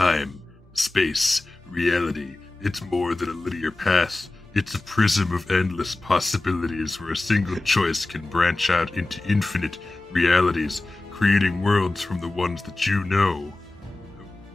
time, space, reality. It's more than a linear path. It's a prism of endless possibilities where a single choice can branch out into infinite realities, creating worlds from the ones that you know.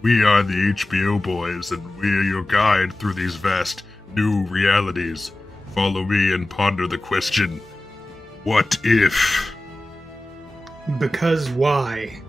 We are the HBO boys, and we are your guide through these vast new realities. Follow me and ponder the question What if? Because why?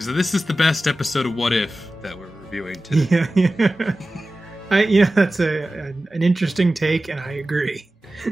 So this is the best episode of What If that we're reviewing today. Yeah, yeah. I, yeah, that's a, an an interesting take, and I agree.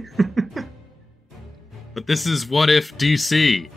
But this is What If DC.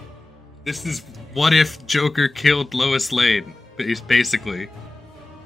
This is What If Joker killed Lois Lane. Basically,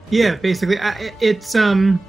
Yeah, basically, I, it's um,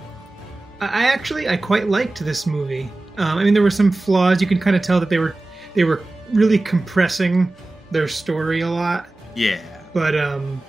I I actually I quite liked this movie. Um, I mean, there were some flaws. You can kind of tell that they were they were really compressing their story a lot. yeah. But um,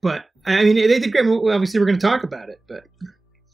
but I mean, they did great. Obviously, we're going to talk about it, but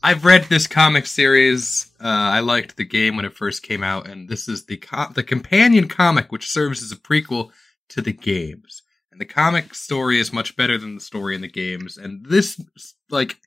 I've read this comic series. Uh, I liked the game when it first came out, and this is the co- the companion comic, which serves as a prequel to the games. And the comic story is much better than the story in the games. And this, like,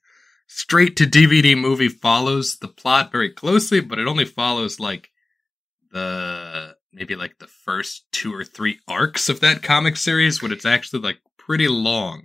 straight to DVD movie follows the plot very closely, but it only follows like the maybe like the first two or three arcs of that comic series, when it's actually like pretty long.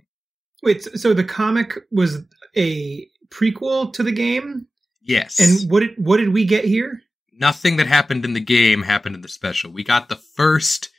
wait. so- the comic was a prequel to the game, Yes, and what did what did we get here? nothing that happened in the game happened in the special. We got the first,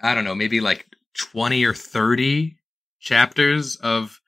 I don't know, maybe like 20 or 30 chapters of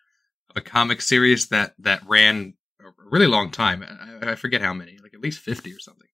a comic series that, that ran a really long time. I, I forget how many, like at least 50 or something.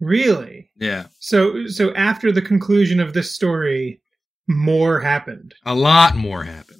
Really? Yeah. So so after the conclusion of this story, more happened. A lot more happened.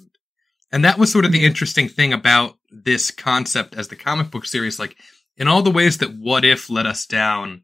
And that was sort of the hmm. interesting thing about this concept as the comic book series. Like, in all the ways that What If let us down,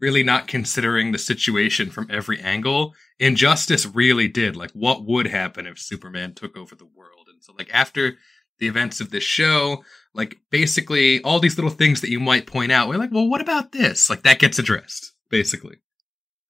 really not considering the situation from every angle, Injustice really did. Like, what would happen if Superman took over the world? And so, like, after the events of this show, like, basically, all these little things that you might point out, we're like, well, what about this? Like, that gets addressed, basically.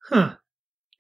Huh.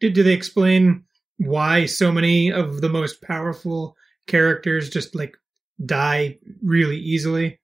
Did do they explain why so many of the most powerful characters just like die really easily?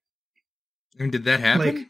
And did that happen? Like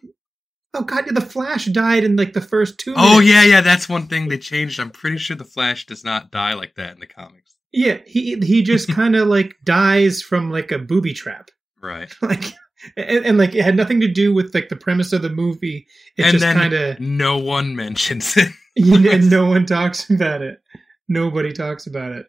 Oh god, yeah, the Flash died in like the first two Oh minutes. yeah, yeah, that's one thing they changed. I'm pretty sure the Flash does not die like that in the comics. Yeah, he he just kind of like dies from like a booby trap. Right. Like and, and like it had nothing to do with like the premise of the movie. It and just kind of no one mentions it. and no one talks about it. Nobody talks about it.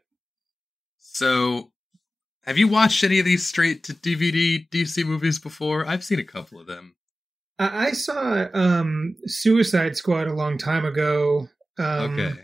So, have you watched any of these straight to DVD DC movies before? I've seen a couple of them. I, I saw um Suicide Squad a long time ago. Um, okay.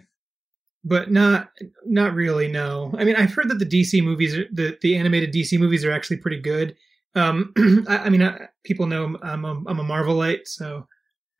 but not not really. No, I mean I've heard that the DC movies, are, the the animated DC movies, are actually pretty good. Um, I, I mean I, people know I'm a, I'm a Marvelite, so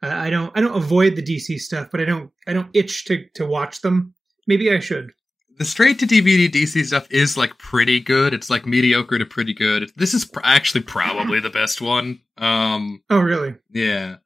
I, I don't I don't avoid the DC stuff, but I don't I don't itch to to watch them. Maybe I should. The straight to DVD DC stuff is like pretty good. It's like mediocre to pretty good. This is pr- actually probably the best one. Um, Oh, really? Yeah.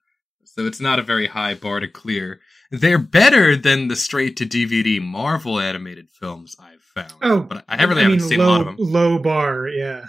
So it's not a very high bar to clear. They're better than the straight to DVD Marvel animated films I've found. Oh, but I really I haven't seen low, a lot of them. Low bar, yeah.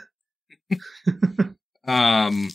Um,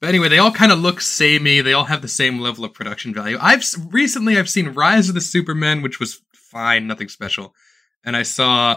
but anyway, they all kind of look samey. They all have the same level of production value. I've recently I've seen Rise of the Supermen, which was fine, nothing special, and I saw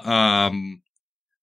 um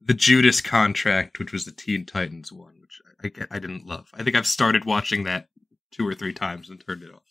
the Judas Contract, which was the Teen Titans one, which I, I didn't love. I think I've started watching that two or three times and turned it off.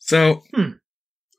So Hmm.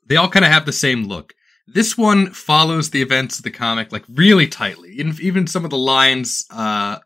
they all kind of have the same look. This one follows the events of the comic like really tightly. Even even some of the lines uh,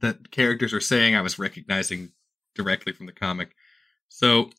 that characters are saying, I was recognizing directly from the comic. So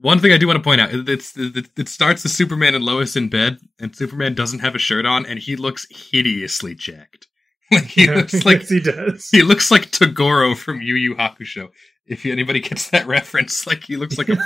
one thing I do want to point out it's, it, it starts with Superman and Lois in bed, and Superman doesn't have a shirt on, and he looks hideously jacked. Like he looks like yes, he does. he looks like Toguro from Yu Yu Hakusho. If anybody gets that reference, like he looks like a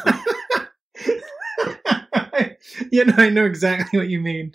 yeah, no, I know exactly what you mean.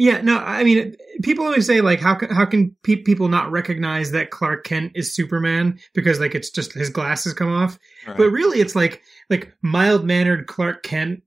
Yeah, no, I mean, people always say like, how can how can pe- people not recognize that Clark Kent is Superman because like it's just his glasses come off, but really it's like like mild mannered Clark Kent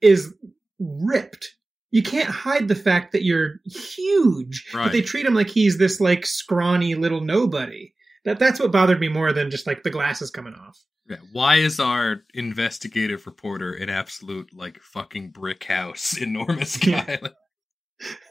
is ripped. You can't hide the fact that you're huge, but they treat him like he's this like scrawny little nobody. That that's what bothered me more than just like the glasses coming off. Yeah. Why is our investigative reporter an absolute like fucking brick house, enormous guy?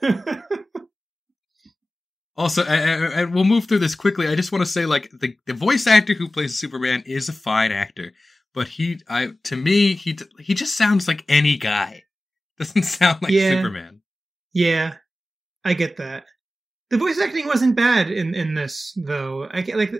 also, and we'll move through this quickly. I just want to say, like, the the voice actor who plays Superman is a fine actor, but he, I to me, he he just sounds like any guy. Doesn't sound like Yeah. Superman. yeah, I get that. The voice acting wasn't bad in in this though. I get like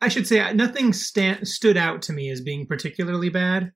I should say nothing sta- stood out to me as being particularly bad.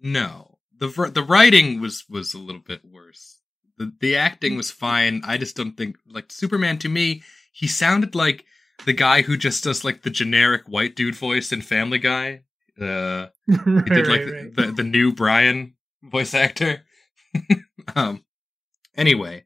No, the the writing was was a little bit worse. The the acting was fine. I just don't think like Superman to me. He sounded like the guy who just does like the generic white dude voice in Family Guy. Uh, he did like right, the, right. the the new Brian voice actor. um. Anyway,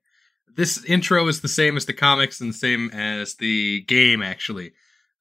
this intro is the same as the comics and the same as the game. Actually,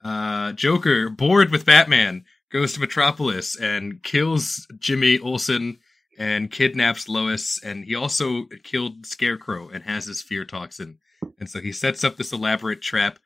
uh, Joker, bored with Batman, goes to Metropolis and kills Jimmy Olsen and kidnaps Lois. And he also killed Scarecrow and has his fear toxin. And so he sets up this elaborate trap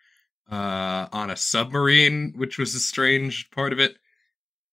uh, on a submarine, which was a strange part of it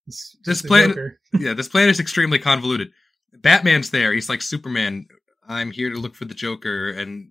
It's this plan- yeah, this plan is extremely convoluted. Batman's there. He's like Superman. I'm here to look for the Joker. And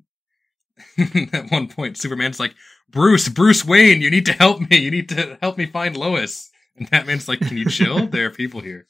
at one point, Superman's like, Bruce, Bruce Wayne, you need to help me. You need to help me find Lois. And Batman's like, Can you chill? there are people here.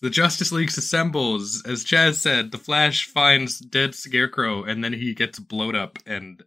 The Justice League assembles. As Chaz said, the Flash finds dead Scarecrow, and then he gets blowed up, and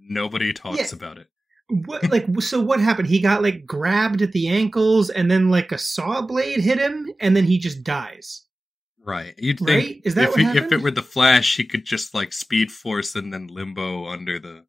nobody talks Yeah. about it. What like so? What happened? He got like grabbed at the ankles, and then like a saw blade hit him, and then he just dies. Right. You'd think Right? Is that if, he- if it were the Flash, he could just like speed force and then limbo under the.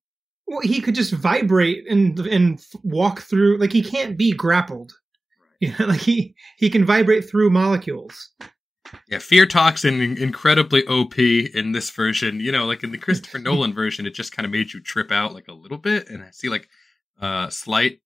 Well, he could just vibrate and and walk through. Like he can't be grappled. You know, like he he can vibrate through molecules. Yeah, fear toxin incredibly OP in this version. You know, like in the Christopher Nolan version, it just kind of made you trip out like a little bit, and I see like uh slight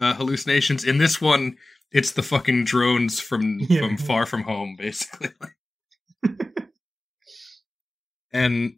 uh, hallucinations. In this one, it's the fucking drones from Yeah. from Far From Home, basically. and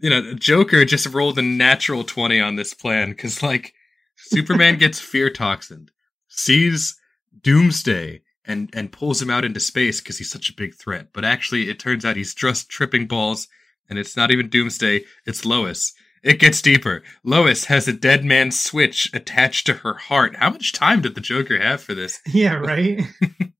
you know, Joker just rolled a natural twenty on this plan because like Superman gets fear toxined, sees Doomsday and and pulls him out into space because he's such a big threat. But actually, it turns out he's just tripping balls, and it's not even Doomsday; it's Lois. It gets deeper. Lois has a dead man's switch attached to her heart. How much time did the Joker have for this? Yeah, right.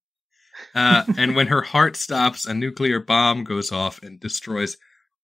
Uh, and when her heart stops, a nuclear bomb goes off and destroys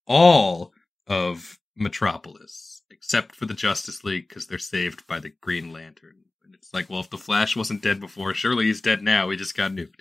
all of Metropolis, except for the Justice League because they're saved by the Green Lantern. And it's like, well, if the Flash wasn't dead before, surely he's dead now. He just got nuked.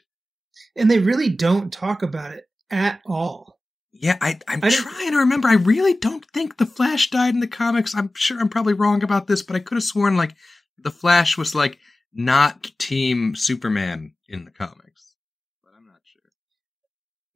and they really don't talk about it at all. Yeah, I, I'm I trying to remember. I really don't think the Flash died in the comics. I'm sure I'm probably wrong about this, but I could have sworn like the Flash was like not Team Superman in the comics. But I'm not sure.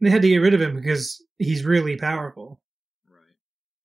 They had to get rid of him because he's really powerful. Right.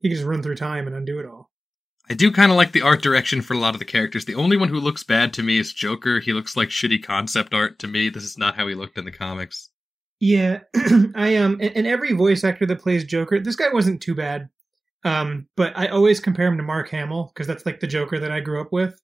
He can just run through time and undo it all. I do kind of like the art direction for a lot of the characters. The only one who looks bad to me is Joker. He looks like shitty concept art to me. This is not how he looked in the comics. Yeah, I um, and, and every voice actor that plays Joker, this guy wasn't too bad. Um, but I always compare him to Mark Hamill because that's like the Joker that I grew up with,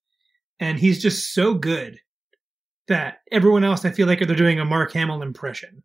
and he's just so good that everyone else I feel like they're doing a Mark Hamill impression.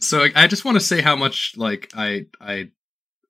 So I- I just want to say how much like I I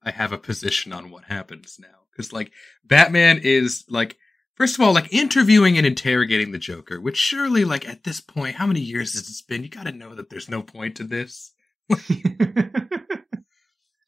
I have a position on what happens now because like Batman is like first of all like interviewing and interrogating the Joker, which surely like at this point, how many years has it been? You got to know that there's no point to this.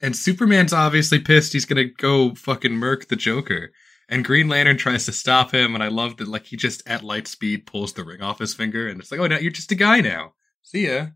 And Superman's obviously pissed. He's gonna go fucking murk the Joker. And Green Lantern tries to stop him, and I love that like he just at light speed pulls the ring off his finger, and it's like, oh, now you're just a guy now. See ya.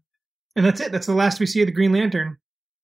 and that's it. That's the last we see of the Green Lantern,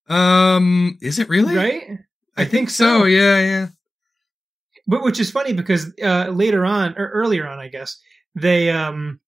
Um, is it really? right? I, think, so. Yeah, yeah. But which is funny because uh, later on or earlier on, I guess they um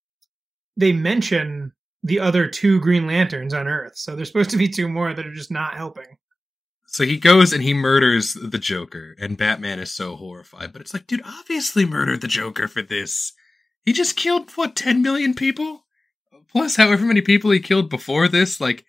they mention the other two Green Lanterns on Earth. So there's supposed to be two more that are just not helping. So he goes and he murders the Joker, and Batman is so horrified. But it's like, dude, obviously murdered the Joker for this. He just killed what ten million people, plus however many people he killed before this. Like,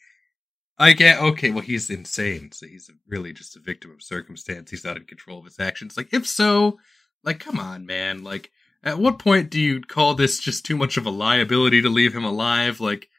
I get okay. Well, he's insane, so he's really just a victim of circumstance. He's not in control of his actions. Like, if so, Like, come on, man. Like, at what point do you call this just too much of a liability to leave him alive? Like,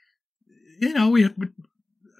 you know, we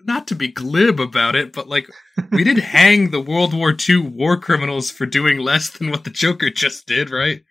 not to be glib about it, but like, we did hang the World War II war criminals for doing less than what the Joker just did, right?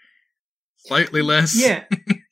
Slightly less. Yeah.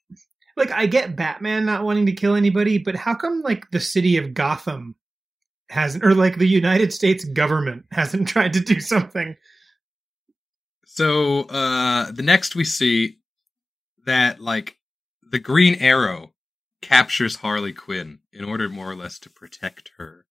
like I get Batman not wanting to kill anybody, but how come like the city of Gotham hasn't or like the United States government hasn't tried to do something? So uh the next we see that like the Green Arrow captures Harley Quinn in order more or less to protect her.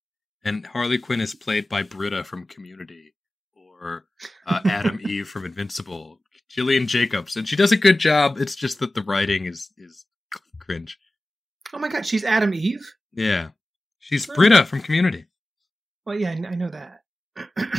And Harley Quinn is played by Britta from Community or uh, Atom Eve from Invincible, Gillian Jacobs, and she does a good job. It's just that the writing is is cringe. Oh my god, she's Atom Eve. Yeah, she's Britta from Community. Well, yeah, I know that.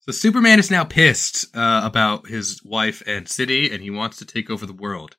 so Superman is now pissed uh, about his wife and city, and he wants to take over the world.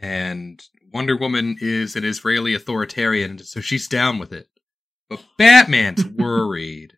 And Wonder Woman is an Israeli authoritarian, so she's down with it. But Batman's worried.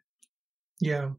Yeah,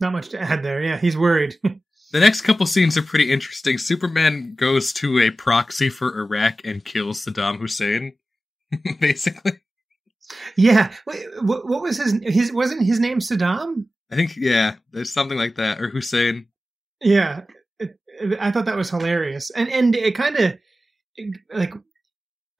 not much to add there. Yeah, he's worried. The next couple scenes are pretty interesting. Superman goes to a proxy for Iraq and kills Saddam Hussein, basically. Yeah. What, what was his his wasn't his name Saddam? I think yeah, there's something like that or Hussein. Yeah. It, it, I thought that was hilarious. And and it kind of like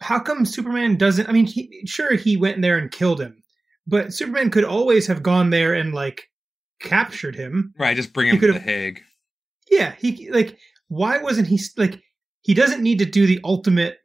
how come Superman doesn't I mean, he, sure he went there and killed him. But Superman could always have gone there and like captured him. Right, just bring him to the Hague. Yeah, he like why wasn't he like he doesn't need to do the ultimate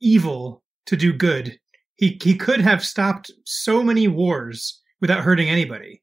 evil to do good. He he could have stopped so many wars without hurting anybody.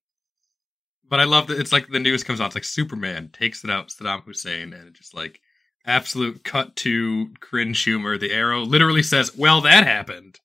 But I love that it's like the news comes out. It's like Superman takes it out Saddam Hussein, and it's just like absolute cut to cringe humor. The arrow literally says, "Well, that happened."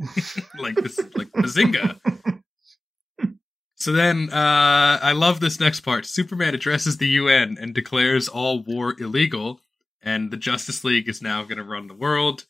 like this, like Bazinga. So then, uh, I love this next part. Superman addresses the UN and declares all war illegal, and the Justice League is now going to run the world.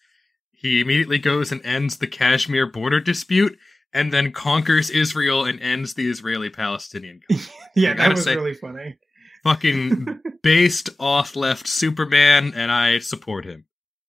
He immediately goes and ends the Kashmir border dispute, and then conquers Israel and ends the Israeli-Palestinian. yeah, that was say, really funny. Fucking based off left Superman, and I support him.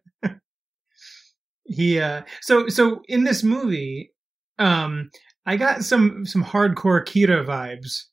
he uh so so in this movie um I got some some hardcore Kira vibes.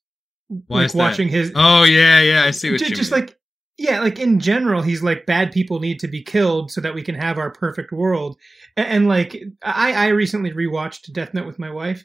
Why like watching that? his Oh yeah, yeah, I see what just, you just like yeah, like in general, he's like bad people need to be killed so that we can have our perfect world. And, and like I I recently rewatched Death Note with my wife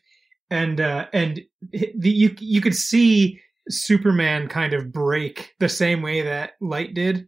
and uh and the you you could see Superman kind of break the same way that Light did,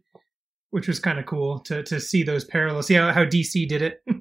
which was kind of cool to to see those parallels. See how, how DC did it.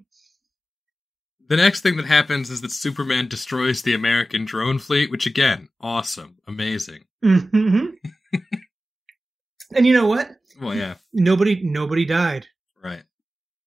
The next thing that happens is that Superman destroys the American drone fleet, which again, awesome, amazing. Mm-hmm. and you know what? Well, yeah. Nobody, nobody died. Right.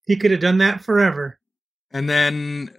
He could have done that forever. And then,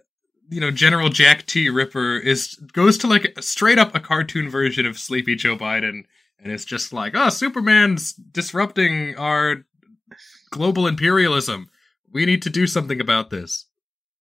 you know, General Jack D. Ripper is goes to like straight up a cartoon version of Sleepy Joe Biden, and it's just like, oh, Superman's disrupting our global imperialism. We need to do something about this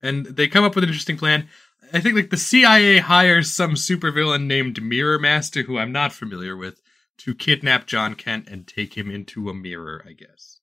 and they come up with an interesting plan. I think like the CIA hires some supervillain named Mirror Master, who I'm not familiar with, to kidnap John Kent and take him into a mirror. I guess.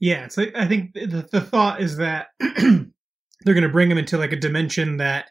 Yeah, so I think the the thought is that they're going to bring him into like a dimension that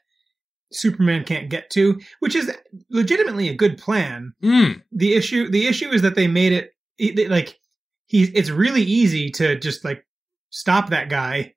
Superman can't get to, which is legitimately a good plan. Mm. The issue the issue is that they made it like he's it's really easy to just like stop that guy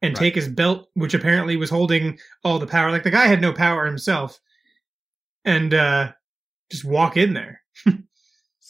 and right. take his belt, which apparently was holding all the power. Like the guy had no power himself, and uh, just walk in there.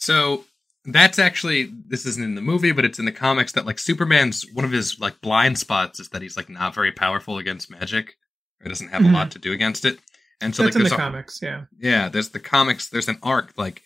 so that's actually this isn't in the movie, but it's in the comics that like Superman's one of his like blind spots is that he's like not very powerful against magic. Or doesn't have mm-hmm. a lot to do against it. And so that's like in the a, comics, yeah. Yeah, there's the comics. There's an arc like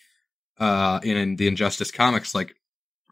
uh in, in the Injustice comics, like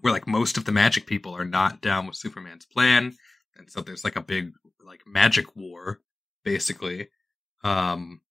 where like most of the magic people are not down with Superman's plan and so there's like a big like magic war basically um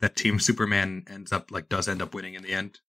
that team superman ends up like does end up winning in the end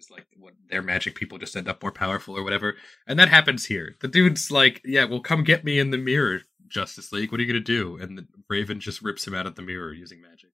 because like what their magic people just end up more powerful or whatever and that happens here the dude's like yeah well come get me in the mirror justice league what are you gonna do and the raven just rips him out of the mirror using magic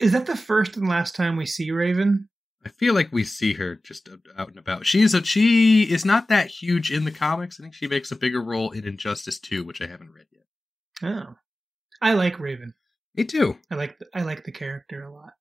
is that the first and last time we see raven I feel like we see her just out and about. She's a she is not that huge in the comics. I think she makes a bigger role in Injustice 2, which I haven't read yet. Oh, I like Raven. Me too. I like the, I like the character a lot.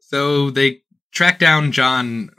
So they track down John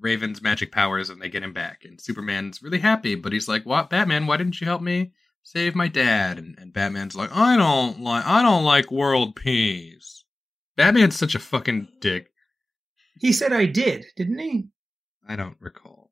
Raven's magic powers and they get him back. And Superman's really happy, but he's like, "What, Batman? Why didn't you help me save my dad?" And, and Batman's like, "I don't like I don't like world peace." Batman's such a fucking dick. He said I did, didn't he? I don't recall.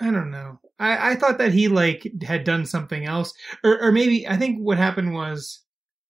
I don't know. I, I thought that he like had done something else, or or maybe I think what happened was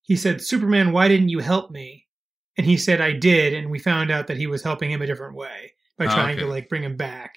he said, "Superman, why didn't you help me?" And he said, "I did," and we found out that he was helping him a different way by Oh, trying okay. to like bring him back.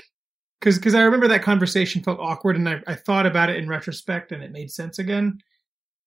Because because I remember that conversation felt awkward, and I I thought about it in retrospect, and it made sense again,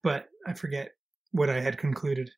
but I forget what I had concluded.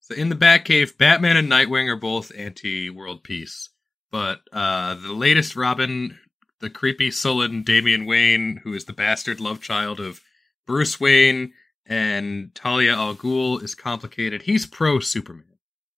So in the Batcave, Batman and Nightwing are both anti-world peace, but uh, the latest Robin, the creepy sullen Damian Wayne, who is the bastard love child of Bruce Wayne and Talia al Ghul, is complicated. He's pro Superman.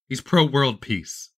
He's pro world peace.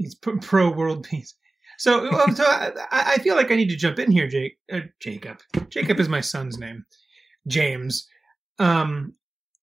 He's pro world peace. So, so I, I feel like I need to jump in here, Jake. Uh, Jacob. Jacob is my son's name. James. Um,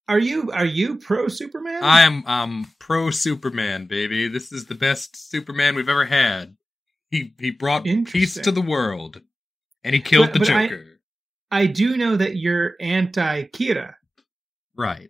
are you are you pro Superman? I am um pro Superman, baby. This is the best Superman we've ever had. He he brought peace to the world, and he killed But- the but I- Joker. I do know that you're anti Kira. Right.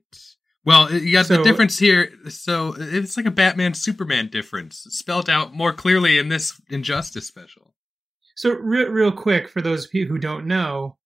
Well, you got the difference here. So it's like a Batman Superman difference, spelled out more clearly in this Injustice special. So, real, real quick, for those of you who don't know,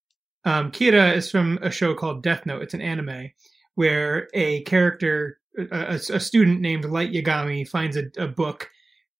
um, Kira is from a show called Death Note. It's an anime where a character, a, a, a student named Light Yagami, finds a, a book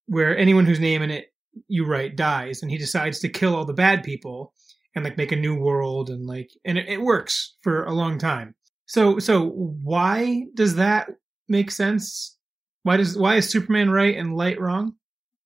where anyone whose name in it you write dies, and he decides to kill all the bad people and like make a new world and like, and it, it works for a long time. So, so why does that make sense? Why does why is Superman right and Light wrong?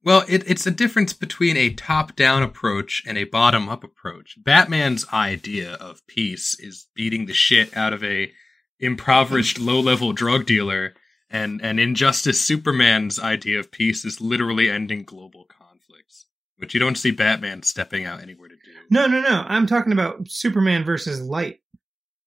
Well, it, it's a difference between a top-down approach and a bottom-up approach. Batman's idea of peace is beating the shit out of a impoverished, low-level drug dealer, and and Injustice Superman's idea of peace is literally ending global conflicts, which you don't see Batman stepping out anywhere to do. No, no, no. I'm talking about Superman versus Light.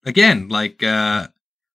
Again, like uh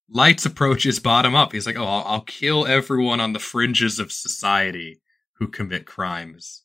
Light's approach is bottom up. He's like, "Oh, I'll, I'll kill everyone on the fringes of society who commit crimes,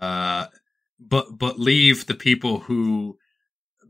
uh, but but leave the people who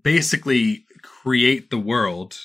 basically create the world,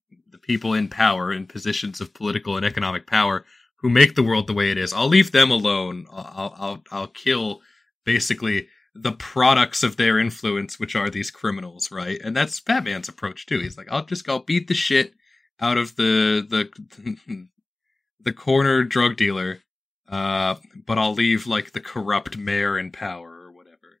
the people in power in positions of political and economic power who make the world the way it is. I'll leave them alone. I'll I'll I'll, I'll kill basically." The products of their influence, which are these criminals, right? And that's Batman's approach too. He's like, I'll just go beat the shit out of the the the corner drug dealer, uh, but I'll leave like the corrupt mayor in power or whatever.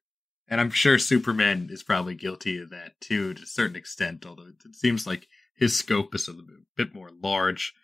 And I'm sure Superman is probably guilty of that too, to a certain extent. Although it seems like his scope is a bit more large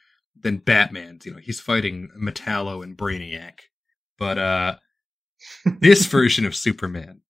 than Batman's. You know, he's fighting Metallo and Brainiac, but uh this version of Superman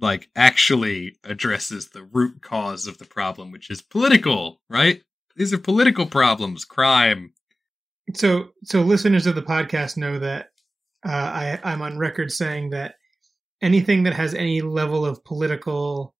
like actually addresses the root cause of the problem, which is political, right? These are political problems, crime. So, so listeners of the podcast know that uh, I, I'm on record saying that anything that has any level of political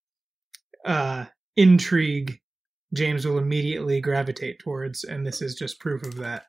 uh, intrigue, James will immediately gravitate towards, and this is just proof of that.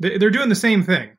They- They're doing the same thing.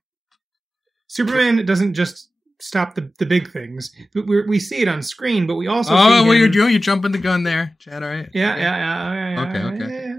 Superman doesn't just stop the, the big things. We, we see it on screen, but we also oh, him- you're doing you're jumping the gun there, Chad. All right. yeah, yeah, yeah, yeah, yeah, Okay, okay.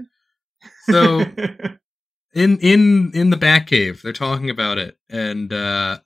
So in in in the Batcave, they're talking about it, and uh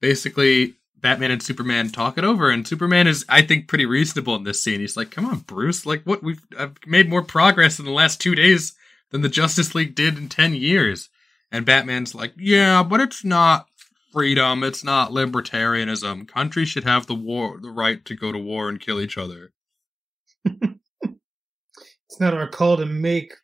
basically Batman and Superman talk it over, and Superman is, I think, pretty reasonable in this scene. He's like, "Come on, Bruce! Like, what we've I've made more progress in the last two days than the Justice League did in ten years." And Batman's like, "Yeah, but it's not freedom. It's not libertarianism. Countries should have the war, the right to go to war and kill each other." it's not our call to make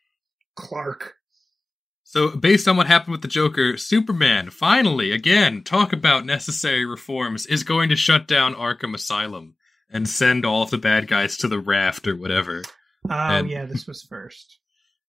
Clark. So, based on what happened with the Joker, Superman finally, again, talk about necessary reforms, is going to shut down Arkham Asylum and send all of the bad guys to the raft or whatever. Oh And- yeah, this was first.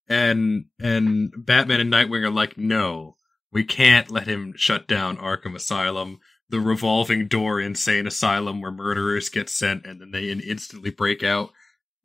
And and Batman and Nightwing are like, no, we can't let him shut down Arkham Asylum. the revolving door insane asylum where murderers get sent and then they instantly break out.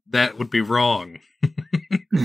That would be wrong.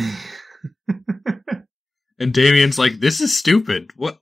and Damian's like, "This is stupid. What?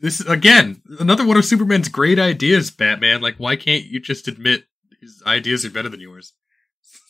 This is again another one of Superman's great ideas, Batman. Like, why can't you just admit his ideas are better than yours?"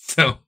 So,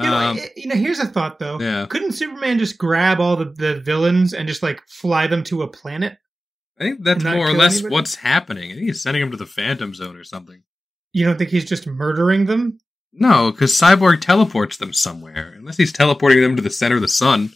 You know, um, you know, here's a thought though. yeah, Couldn't Superman just grab all the, the villains and just like fly them to a planet? I think that's more or less anybody? what's happening. I think he's sending them to the Phantom Zone or something. You don't think he's just murdering them? No, because Cyborg teleports them somewhere. Unless he's teleporting them to the center of the sun,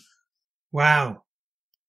Wow.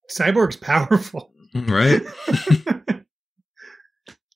Cyborg's powerful. right?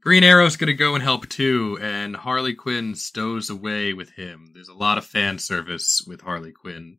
Green Arrow's gonna go and help too, and Harley Quinn stows away with him. There's a lot of fan service with Harley Quinn,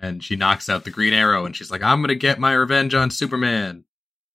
and she knocks out the Green Arrow, and she's like, "I'm gonna get my revenge on Superman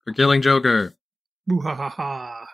for killing Joker." Boo ha ha ha.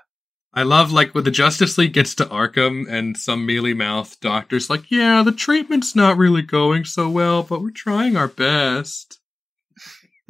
I love like when the Justice League gets to Arkham, and some mealy mouthed doctor's like, "Yeah, the treatment's not really going so well, but we're trying our best."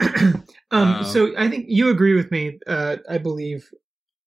um, Uh, so I think you agree with me. Uh, I believe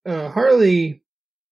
uh, Harley,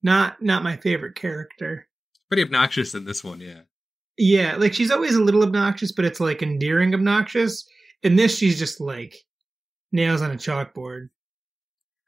not not my favorite character. Pretty obnoxious in this one, yeah. Yeah, like she's always a little obnoxious, but it's like endearing obnoxious. In this, she's just like nails on a chalkboard.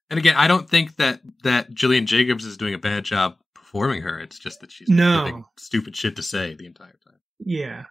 And again, I don't think that that Gillian Jacobs is doing a bad job performing her. It's just that she's No. stupid shit to say the entire time. Yeah,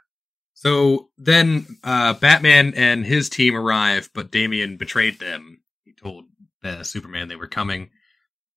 So then uh, Batman and his team arrive, but Damian betrayed them. He told uh, Superman they were coming,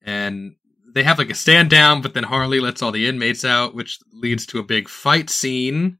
and they have like a stand down. But then Harley lets all the inmates out, which leads to a big fight scene.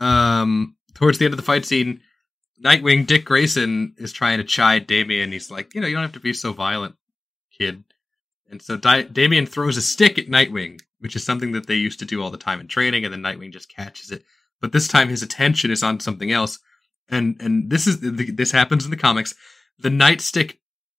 Um, towards the end of the fight scene, Nightwing Dick Grayson is trying to chide Damian. He's like, you know, you don't have to be so violent, kid. And so Di- Damian throws a stick at Nightwing, which is something that they used to do all the time in training, and then Nightwing just catches it but this time his attention is on something else. And and this is this happens in the comics. The nightstick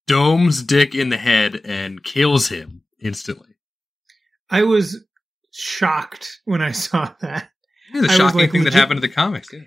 domes Dick in the head and kills him instantly. I was shocked when I saw that. Yeah, the I shocking like, thing that happened to the comics. Yeah.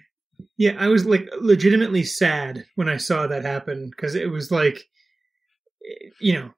Yeah, I was like legitimately sad when I saw that happen because it was like, you know,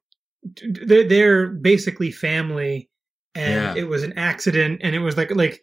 they're, they're basically family, and Yeah. it was an accident, and it was like like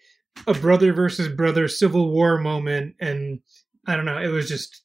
a brother versus brother civil war moment, and I don't know, it was just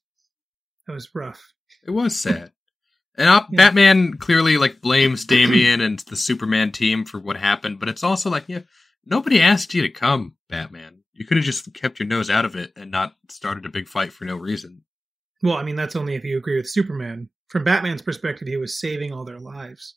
it was rough. It was sad. And Yeah. Batman clearly like blames Damian and the Superman team for what happened, but it's also like, yeah, nobody asked you to come, Batman. You could have just kept your nose out of it and not started a big fight for no reason. Well, I mean, that's only if you agree with Superman. From Batman's perspective, he was saving all their lives.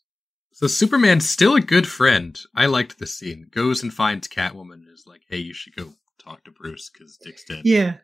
So Superman's still a good friend. I liked this scene. Goes and finds Catwoman and is like, "Hey, you should go talk to Bruce because Dick's dead." Yeah,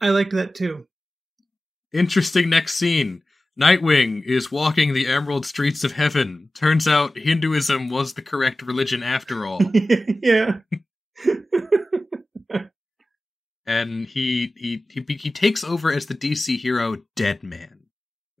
I liked that too. Interesting next scene. Nightwing is walking the emerald streets of heaven. Turns out Hinduism was the correct religion after all. yeah. and he, he he he takes over as the DC hero Deadman.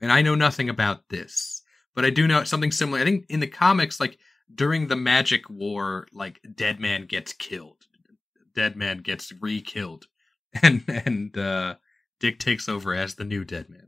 And I know nothing about this, but I do know something similar. I think in the comics, like during the Magic War, like Deadman gets killed, Deadman gets re-killed, and and uh, Dick takes over as the new Deadman,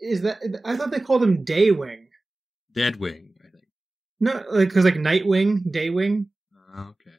Is that? I thought they called him Daywing. Deadwing. I think. No, like because like Nightwing, Daywing. Uh, okay.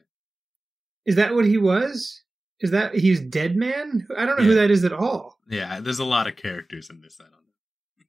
Is that what he was? Is that he's Dead Man? I don't know who that is at all. Yeah, there's a lot of characters in this. I don't know.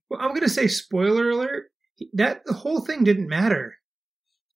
Well, I'm gonna say spoiler alert. That the whole thing didn't matter.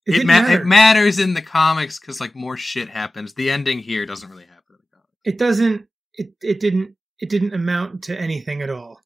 It, It, didn't ma- matter. it matters in the comics because like more shit happens. The ending here doesn't really happen in the comics. it doesn't. It it didn't. It didn't amount to anything at all.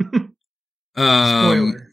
Um, Spoiler.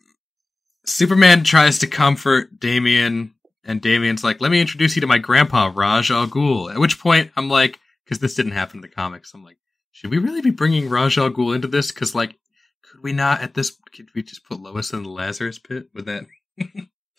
Superman tries to comfort Damian, and Damian's like, "Let me introduce you to my grandpa, Ra's al Ghul." At which point, I'm like, because this didn't happen in the comics, I'm like, should we really be bringing Ra's al Ghul into this? Because like, could we not at this? Could we just put Lois in the Lazarus pit? Would that?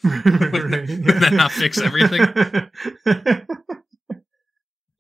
Would that not fix everything?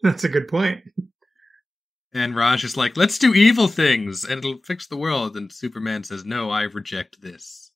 That's a good point. And Ra's is like, "Let's do evil things, and it'll fix the world." And Superman says, "No, I reject this."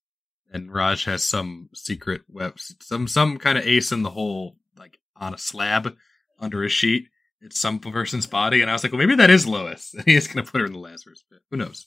And Ra's has some secret web, some some kind of ace in the hole, like on a slab under a sheet. It's some person's body, and I was like, "Well, maybe that is Lois." And he is going to put her in the Lazarus pit. Who knows?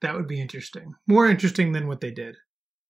That would be interesting. More interesting than what they did.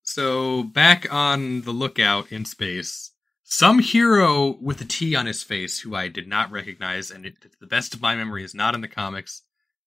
So back on the lookout in space, some hero with a T on his face who I did not recognize, and it, to the best of my memory, is not in the comics.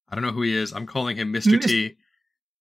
I don't know who he is. I'm calling him Mr. T.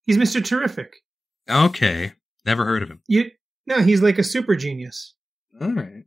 He's Mr. Terrific. Okay, never heard of him. You no, he's like a super genius. All right.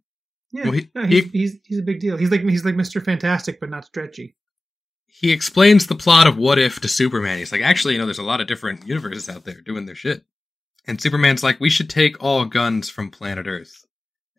Yeah, Well, he- no, he's, he- he's he's a big deal. He's like he's like Mr. Fantastic, but not stretchy. He explains the plot of What If to Superman. He's like, actually, you know, there's a lot of different universes out there doing their shit. And Superman's like, we should take all guns from planet Earth.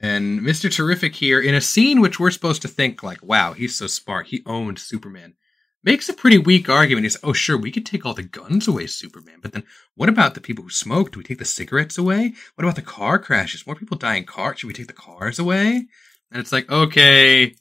And Mr. Terrific here, in a scene which we're supposed to think like, wow, he's so smart, he owned Superman, makes a pretty weak argument. He's, oh, sure, we could take all the guns away, Superman, but then what about the people who smoke? Do we take the cigarettes away? What about the car crashes? More people die in cars. Should we take the cars away? And it's like, okay,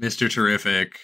Mr. Terrific,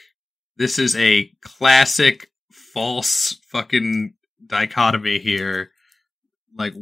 this is a classic false fucking dichotomy here. Like,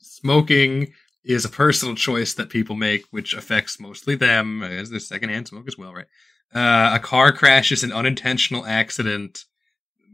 smoking is a personal choice that people make, which affects mostly them, as there's secondhand smoke as well, right? Uh, a car crash is an unintentional accident.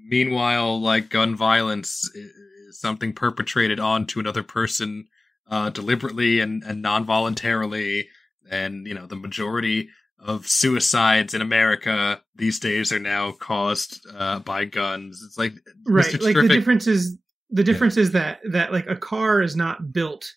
Meanwhile, like gun violence is something perpetrated onto another person uh, deliberately and, and non-voluntarily. And, you know, the majority of suicides in America these days are now caused uh, by guns. It's like Right. Mr. Like the difference is the difference is that that like a car is not built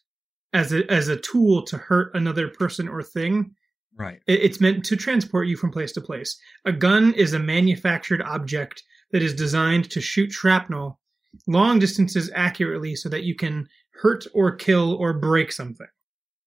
as a as a tool to hurt another person or thing. right. It- It's meant to transport you from place to place. A gun is a manufactured object that is designed to shoot shrapnel long distances accurately so that you can hurt or kill or break something.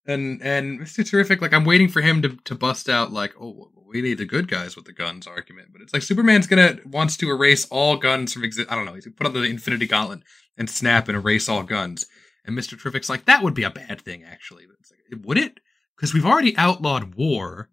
And and Mr. Terrific, like I'm waiting for him to to bust out like, oh, we need the good guys with the guns argument. But it's like Superman's gonna wants to erase all guns from exist. I don't know. He's gonna put on the Infinity Gauntlet and snap and erase all guns. And Mr. Terrific's like, that would be a bad thing, actually. Like, would it? Because we've already outlawed war,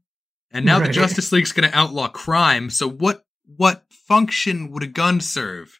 and now the Justice League's gonna outlaw crime. So what what function would a gun serve,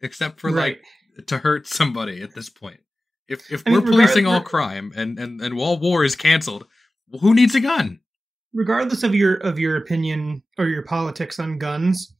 except for Right. like to hurt somebody at this point? If if I we're mean, policing all crime and and and all war is canceled, well, who needs a gun? regardless of your of your opinion or your politics on guns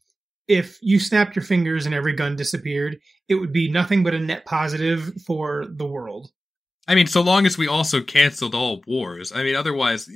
if you snapped your fingers and every gun disappeared it would be nothing but a net positive for the world I mean, so long as we also canceled all wars. I mean, otherwise,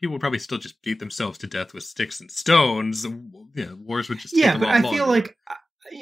people would probably still just beat themselves to death with sticks and stones. Know, wars would just yeah but i longer. feel like I-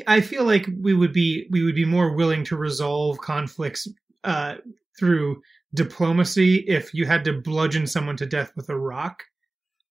i feel like we would be we would be more willing to resolve conflicts uh through diplomacy if you had to bludgeon someone to death with a rock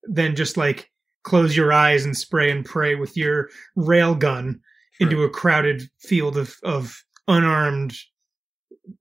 than just like close your eyes and spray and pray with your rail gun into a crowded field of of unarmed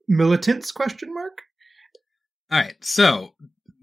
militants question mark all right. So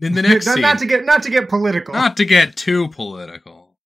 in the next not, scene, not to get not to get political not to get too political.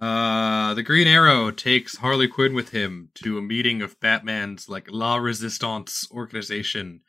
Uh, the Green Arrow takes Harley Quinn with him to a meeting of Batman's like La Resistance organization,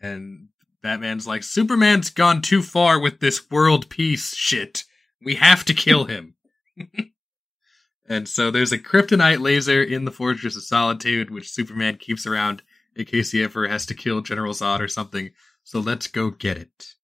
and Batman's like, Superman's gone too far with this world peace shit. We have to kill him. and so there's a kryptonite laser in the Fortress of Solitude, which Superman keeps around in case he ever has to kill General Zod or something. So let's go get it.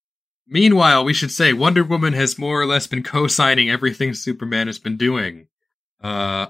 Meanwhile, we should say Wonder Woman has more or less been co-signing everything Superman has been doing. Uh,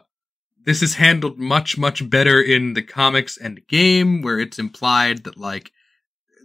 this is handled much, much better in the comics and game, where it's implied that like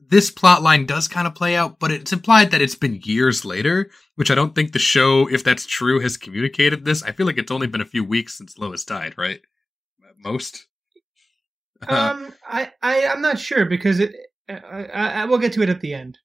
this plot line does kind of play out, but it's implied that it's been years later, which I don't think the show, if that's true, has communicated this. I feel like it's only been a few weeks since Lois died, right? At Most. um i i i'm not sure because it I, I, I will get to it at the end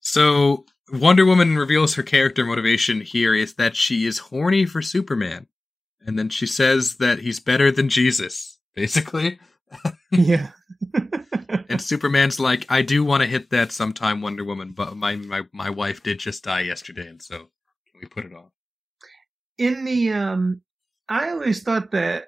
So Wonder Woman reveals her character motivation here is that she is horny for Superman. And then she says that he's better than Jesus, basically. yeah And Superman's like, I do want to hit that sometime, Wonder Woman, but my, my, my wife did just die yesterday, and so can we put it off? in the um i always thought that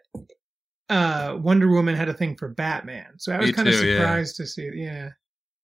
uh wonder woman had a thing for batman so i was kind of too, yeah. surprised to see yeah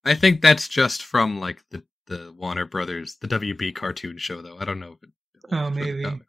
I think that's just from like the, the Warner Brothers, the WB cartoon show, though. I don't know if it. Oh, holds for the maybe.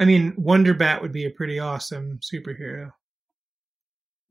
i mean wonder bat would be a pretty awesome superhero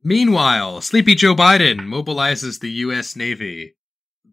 Meanwhile, Sleepy Joe Biden mobilizes the U.S. Navy,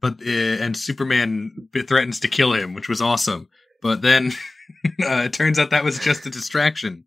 but uh, and Superman threatens to kill him, which was awesome. But then uh, it turns out that was just a distraction,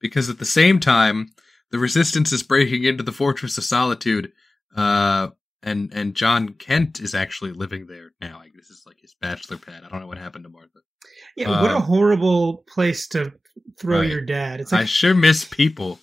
because at the same time, the Resistance is breaking into the Fortress of Solitude, uh, and and John Kent is actually living there now. Like, this is like his bachelor pad. I don't know what happened to Martha. Yeah, what a Uh, horrible place to throw right. your dad. It's I sure miss people.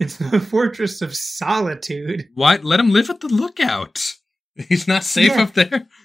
It's the fortress of solitude. Why let him live at the lookout? He's not safe Yeah. up there.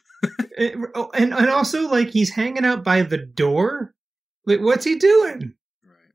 It- oh, and and also like he's hanging out by the door. Like, what's he doing? Right.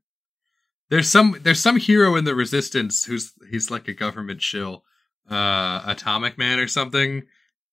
There's some there's some hero in the resistance who's he's like a government shill, uh Atomic Man or something.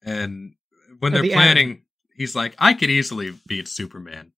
And when Oh, they're the planning, he's like, I could easily beat Superman.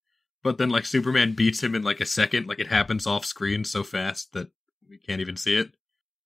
But then like Superman beats him in like a second, like it happens off screen so fast that we can't even see it.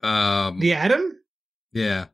Um The Atom? Yeah.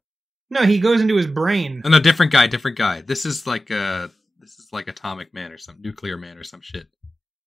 No, he goes into his brain. Oh no, different guy, different guy. This is like uh this is like Atomic Man or some nuclear man or some shit.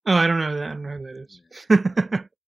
Oh, I don't know that. I don't know who that is.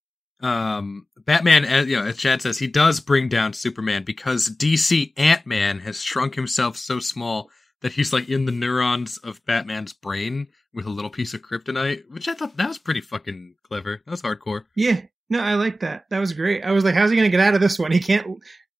um batman as you know as chad says he does bring down superman because dc ant-man has shrunk himself so small that he's like in the neurons of batman's brain with a little piece of kryptonite which i thought that was pretty fucking clever that was hardcore yeah, no, I like that. That was great. I was like, how's he going to get out of this one? He can't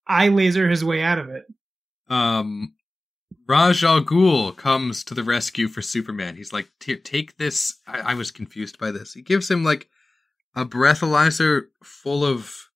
eye laser his way out of it. um Ra's al Ghul comes to the rescue for Superman. He's like, "Take this." I-, I was confused by this. He gives him like a breathalyzer full of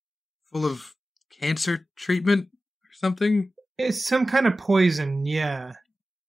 full of cancer treatment or something. It's some kind of poison, yeah.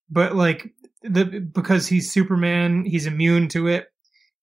But like the because he's Superman, he's immune to it,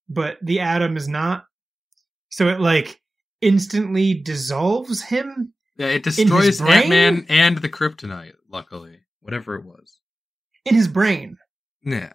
but the atom is not. So it like instantly dissolves him. Yeah, it destroys? Ant Man and the kryptonite. Luckily, whatever it was. in his brain. Yeah,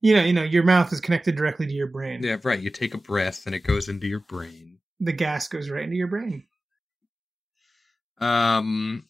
You know, you know, your mouth is connected directly to your brain. yeah, right. You take a breath and it goes into your brain. The gas goes right into your brain. Um,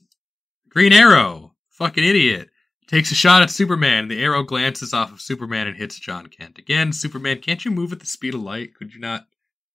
Green Arrow, fucking idiot, takes a shot at Superman. The arrow glances off of Superman and hits John Kent again. Superman, can't you move at the speed of light? Could you not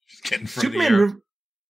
just get in front of the Superman, re-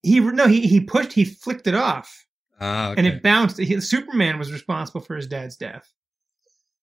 he no, he he pushed, he flicked it off, Ah, and it bounced. He, Superman was responsible for his dad's death.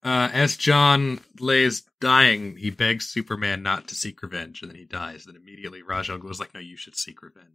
Uh, as John lays dying, he begs Superman not to seek revenge, and then he dies. Then immediately Ra's al Ghul's like, "No, you should seek revenge."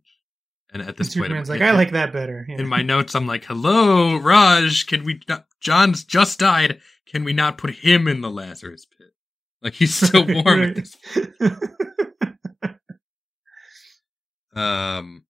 And at And this point, Superman's like, I like that better. Yeah. In my notes, I'm like, "Hello, Ra's. Can we? Not, John's just died. Can we not put him in the Lazarus pit? Like he's still warm at this." Um,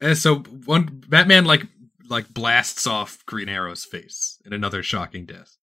and so one Batman like like blasts off Green Arrow's face in another shocking death.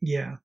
yeah,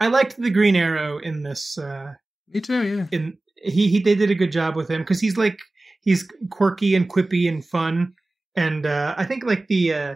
I liked the Green Arrow in this. uh Me too. Yeah. In he he they did a good job with him because he's like he's quirky and quippy and fun, and uh I think like the uh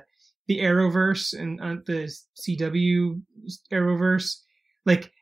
the Arrowverse and uh, the CW Arrowverse, like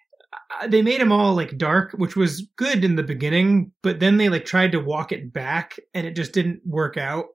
they made him all like dark, which was good in the beginning, but then they like tried to walk it back, and it just didn't work out.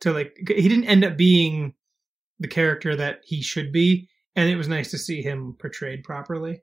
To like, he didn't end up being the character that he should be, and it was nice to see him portrayed properly.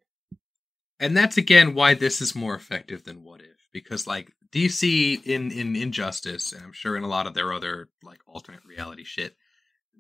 and that's again why this is more effective than what if because like dc in in injustice and i'm sure in a lot of their other like alternate reality shit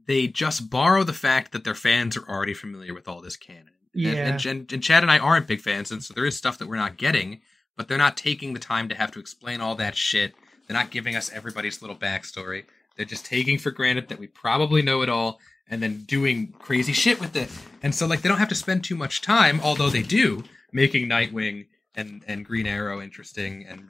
they just borrow the fact that their fans are already familiar with all this canon Yeah. and, and, and chad and i aren't big fans and so there is stuff that we're not getting but they're not taking the time to have to explain all that shit. They're not giving us everybody's little backstory. They're just taking for granted that we probably know it all and then doing crazy shit with it. And so like they don't have to spend too much time although they do making Nightwing and and Green Arrow interesting and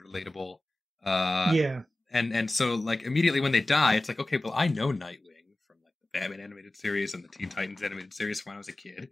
relatable. Uh, yeah, and and so like immediately when they die, it's like okay, well I know Nightwing from like the Batman animated series and the Teen Titans animated series from when I was a kid,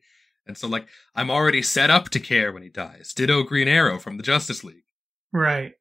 and so like I'm already set up to care when he dies. Ditto Green Arrow from the Justice League. right.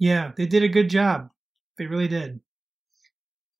Yeah, they did a good job. They really did.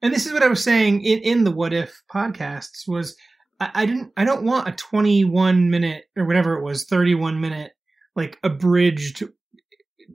And this is what I was saying in, in the What If podcasts was I, I didn't I don't want a 21 minute or whatever it was 31 minute like abridged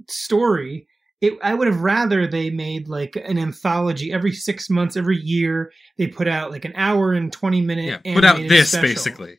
story. It, I would have rather they made like an anthology every six months, every year. They put out like an hour and 20 minute. Yeah, put out this special. basically.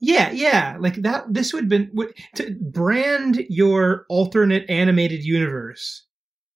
Yeah, yeah, like that. This would have been would, to brand your alternate animated universe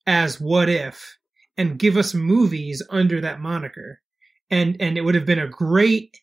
as What If, and give us movies under that moniker, and and it would have been a great,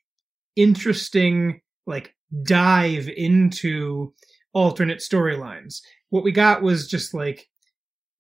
interesting like dive into alternate storylines. What we got was just like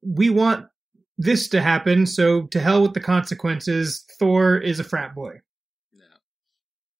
we want this to happen, so to hell with the consequences. Thor is a frat boy. Yeah.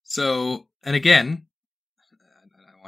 So and again,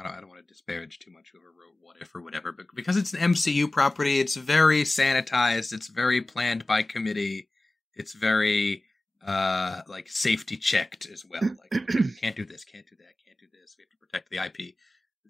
want to I don't want to disparage too much whoever wrote What If or whatever, but because it's an MCU property, it's very sanitized. It's very planned by committee. It's very uh like safety checked as well. Like can't do this, can't do that, can't do this. We have to protect the IP.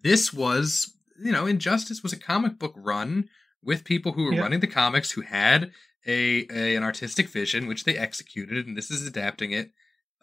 This was, you know, Injustice was a comic book run with people who were Yeah. running the comics who had a, a an artistic vision which they executed and this is adapting it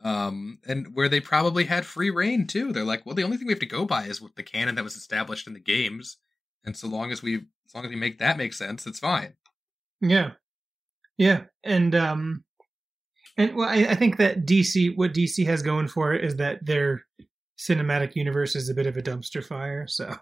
um and where they probably had free reign too they're like well the only thing we have to go by is what the canon that was established in the games and so long as we as long as we make that make sense it's fine Yeah, yeah, and um, and well, I, I think that DC, what DC has going for it is that their cinematic universe is a bit of a dumpster fire, so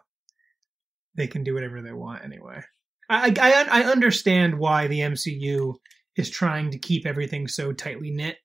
they can do whatever they want anyway. I I, I understand why the MCU is trying to keep everything so tightly knit.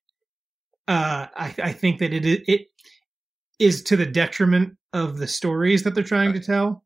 Uh, I I think that it it is to the detriment of the stories that they're trying to tell.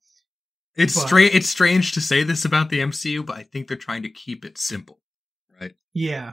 it's strange it's strange to say this about the mcu but i think they're trying to keep it simple right? Yeah,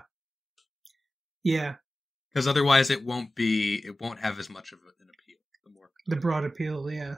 yeah, because otherwise it won't be it won't have as much of an appeal the more the broad appeal yeah.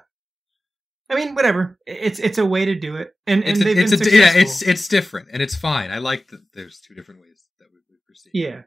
I mean whatever. It's it's a way to do it and and it's a, they've it's been a, successful. yeah it's it's different and it's fine. I like that there's two different ways that we, we proceed. Yeah.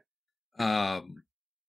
Um,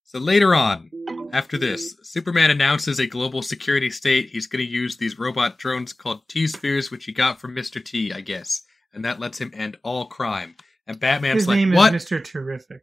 so later on, after this, Superman announces a global security state. He's going to use these robot drones called T spheres, which he got from Mister T, I guess, and that lets him end all crime. And Batman's his like, name "What?" is mr terrific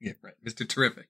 Yeah, right, Mister Terrific.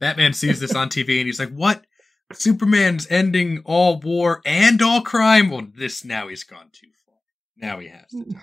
Batman sees this on TV and he's like, "What? Superman's ending all war and all crime? Well, this now he's gone too far. Now he has to."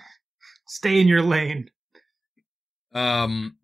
stay in your lane um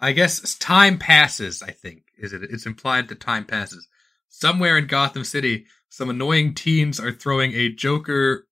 i guess time passes i think is it? It's implied that time passes. Somewhere in gotham city some annoying teens are throwing a joker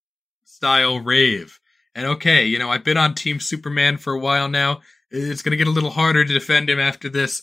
style rave. And okay you know i've been on team superman for a while now. It's going to get a little harder to defend him after this.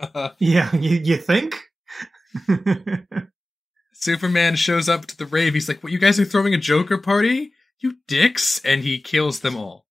Uh, yeah you, you think? Superman shows up to the rave. He's like what you guys are throwing a joker party? You dicks. And he kills them all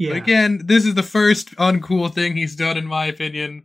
yeah But again, this is the first uncool thing he's done, in my opinion.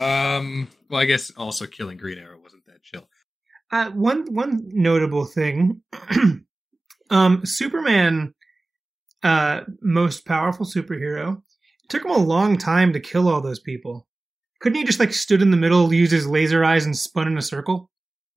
Um, well, I guess also killing Green Arrow wasn't that chill. uh, one one notable thing um superman uh most powerful superhero it took him a long time to kill all those people couldn't he just like stood in the middle used his laser eyes and spun in a circle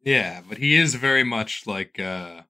Yeah, but he is very much like, uh,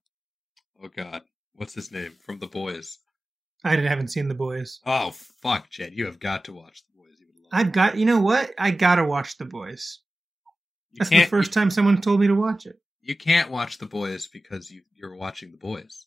oh god, what's his name from The Boys? I didn't haven't seen the boys Oh fuck, Jed, you have got to watch The Boys. You would love. I've got, you know what? I gotta watch The Boys. You That's the can't. first time someone told me to watch it. You, you can't watch The Boys because you you're watching The Boys.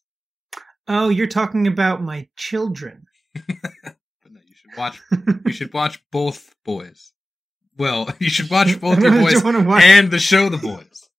Oh, you're talking about my children. But no, you should watch. you should watch both Boys. Well, you should watch both the Boys and the show The Boys.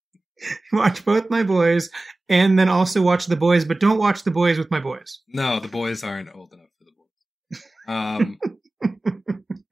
watch both my boys, and then also watch The Boys, but don't watch The Boys with my boys. No, the boys aren't old enough for the boys. Um,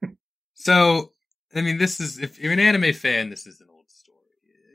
so, I mean, this is if you're an anime fan, this is an old story.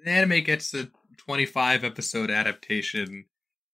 An anime gets a 25 episode adaptation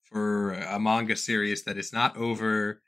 for a manga series that is not over.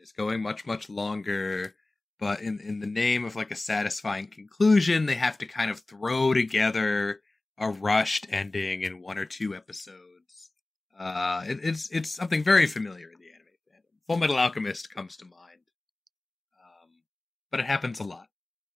It's going much much longer. But in in the name of like a satisfying conclusion, they have to kind of throw together a rushed ending in one or two episodes. Uh, it, it's it's something very familiar in the anime fandom. Full Metal Alchemist comes to mind, um, but it happens a lot,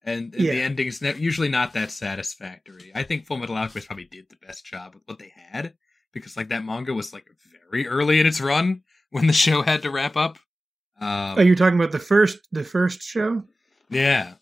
and, and Yeah. the ending's ne- usually not that satisfactory. I think Full Metal Alchemist probably did the best job with what they had because like that manga was like very early in its run when the show had to wrap up. Um, oh, you're talking about the first, the first show? yeah.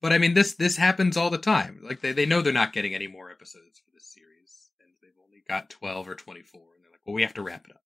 But I mean this this happens all the time. Like they, they know they're not getting any more episodes for this series and they've only got 12 or 24 and they're like, "Well, we have to wrap it up.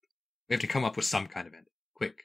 We have to come up with some kind of ending quick."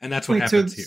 And that's what Wait, so, happens here.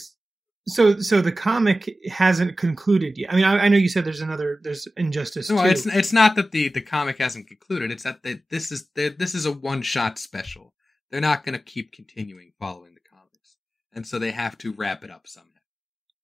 so, so the comic hasn't concluded yet. I mean, I, I know you said there's another, there's Injustice No, too. it's it's not that the the comic hasn't concluded. It's that they, this is this is a one shot special. They're not going to keep continuing following the comics, and so they have to wrap it up somehow.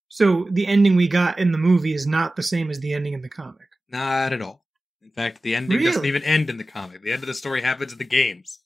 So the ending we got in the movie is not the same as the ending in the comic. Not at all. In fact, the ending doesn't even end in the comic. The end of the story happens in the games.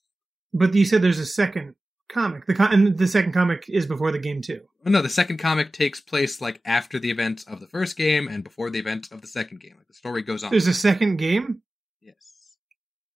But you said there's a second comic. The con- and the second comic is before the game too. Oh, no, the second comic takes place like after the events of the first game and before the events of the second game. Like the story goes on. There's a second game. Yes.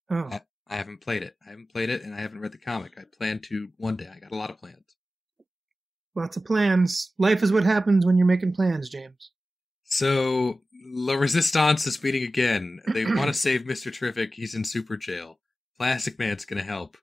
Oh, I, I haven't played it. I haven't played it, and I haven't read the comic. I plan to one day. I got a lot of plans. Lots of plans. Life is what happens when you're making plans, James. So La Resistance is meeting again. They want to save Mister Terrific. He's in super jail. Plastic Man's gonna help.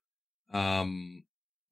Um,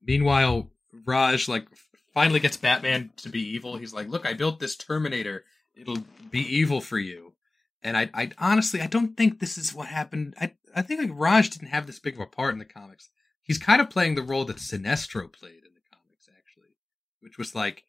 meanwhile, Ra's like finally gets Batman to be evil. He's like, "Look, I built this Terminator. It'll be evil for you." And I, I honestly, I don't think this is what happened. I, I think like Ra's didn't have this big of a part in the comics. He's kind of playing the role that Sinestro played in the comics, actually, which was like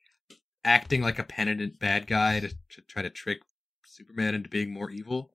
acting like a penitent bad guy to, to try to trick Superman into being more evil.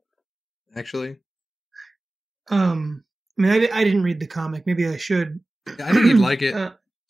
Actually, Um, I mean, I, I didn't read the comic. Maybe I should. Yeah, I think you'd like it.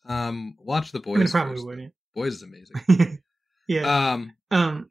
Uh, Um, watch the I boys. mean, probably first. wouldn't. Boys is amazing. yeah. Um, Um,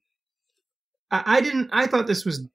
I, I didn't. I thought this was.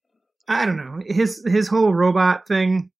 I don't know his his whole robot thing.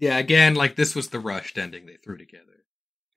yeah, again, like this was the rushed ending they threw together.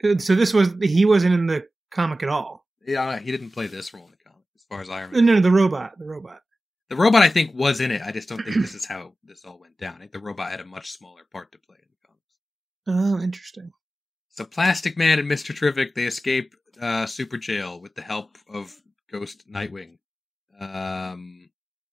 uh, So this was he wasn't in the comic at all. Yeah, he didn't play this role in the comic, as far as I No, remember. no, the robot, the robot. The robot, I think, was in it. I just don't think this is how this all went down. I think the robot had a much smaller part to play in the comics. Oh, interesting. So Plastic Man and Mister Terrific they escape uh, super jail with the help of Ghost Nightwing. Um,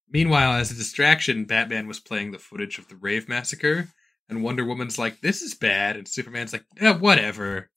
meanwhile, as a distraction, Batman was playing the footage of the rave massacre, and Wonder Woman's like, "This is bad," and Superman's like, eh, "Whatever,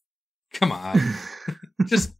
come on, just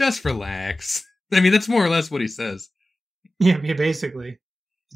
just relax." I mean, that's more or less what he says. yeah, yeah, basically.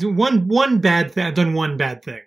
One one bad thing. I've done one bad thing.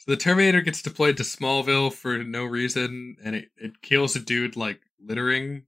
So the Terminator gets deployed to Smallville for no reason, and it, it kills a dude like littering.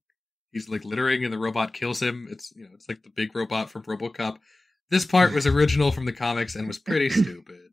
He's like littering, and the robot kills him. It's you know it's like the big robot from RoboCop. This part was original from the comics and was pretty stupid.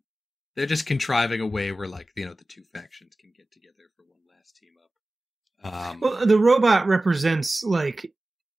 They're just contriving a way where like you know the two factions can get together for one last team up. Um, Well, the robot represents like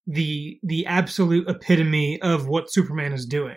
the the absolute epitome of what Superman is doing.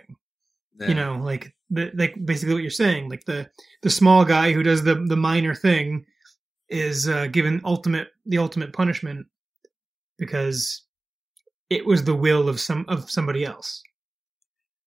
yeah. You know, like the like basically what you're saying. Like the the small guy who does the the minor thing is uh, given ultimate the ultimate punishment because it was the will of some of somebody else.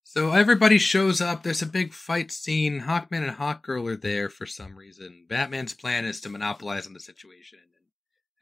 So everybody shows up. There's a big fight scene. Hawkman and Hawkgirl are there for some reason. Batman's plan is to monopolize on the situation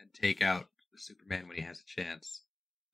and, take out Superman when he has a chance.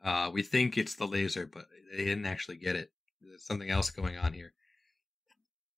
Uh, we think it's the laser, but they didn't actually get it. There's something else going on here.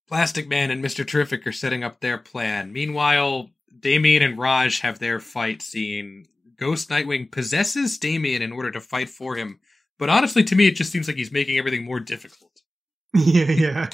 Plastic Man and Mr. Terrific are setting up their plan. Meanwhile, Damian and Ra's have their fight scene. Ghost Nightwing possesses Damian in order to fight for him. But honestly, to me, it just seems like he's making everything more difficult. yeah, yeah.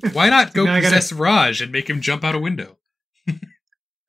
Why not go Now I gotta- possess Ra's and make him jump out a window?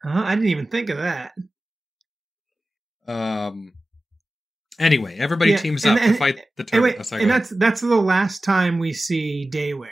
Huh? I didn't even think of that. Um. Anyway, everybody Yeah, teams and- up and- to fight the turtle. and that's that's the last time we see Daywing.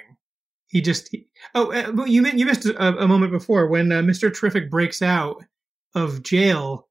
He just he, oh uh, you you missed a, a moment before when uh, Mister Terrific breaks out of jail.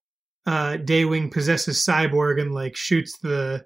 Uh, Daywing possesses Cyborg and like shoots the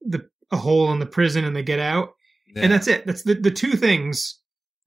the a hole in the prison and they get out Yeah. and that's it. That's the the two things.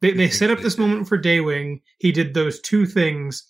They they set up this moment for Daywing. He did those two things,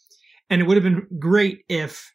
and it would have been great if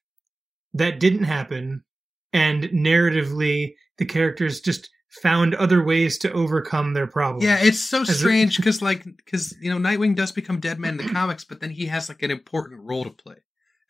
that didn't happen, and narratively the characters just found other ways to overcome their problems. Yeah, it's so strange because, like, because you know, Nightwing does become Deadman in the comics, but then he has like an important role to play,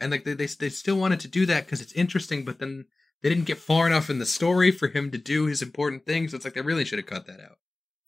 and like they they, they still wanted to do that because it's interesting, but then they didn't get far enough in the story for him to do his important things. It's like they really should have cut that out.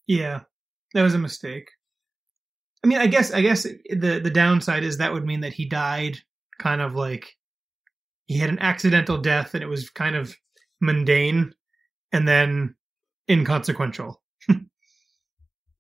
yeah, that was a mistake. I mean, I guess I guess the the downside is that would mean that he died kind of like he had an accidental death and it was kind of mundane and then inconsequential.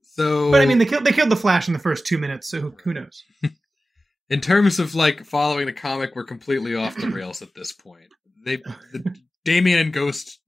So, But I mean, they killed they killed the Flash in the first two minutes, so who, who knows? in terms of like following the comic, we're completely off the rails at this point. They, the, Damian and Ghost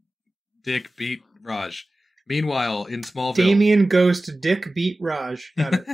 Dick beat Ra's. Meanwhile, in Smallville, Damian Ghost Dick beat Ra's. Got it.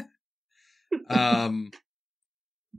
um,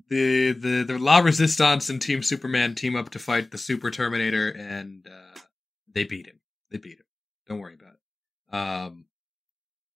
the the the La Resistance and Team Superman team up to fight the Super Terminator, and uh, they beat him. They beat him. Don't worry about it. Um,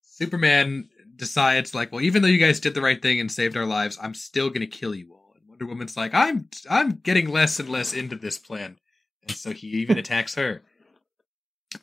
Superman decides like, well, even though you guys did the right thing and saved our lives, I'm still gonna kill you all. And Wonder Woman's like, I'm I'm getting less and less into this plan, and so he even attacks her.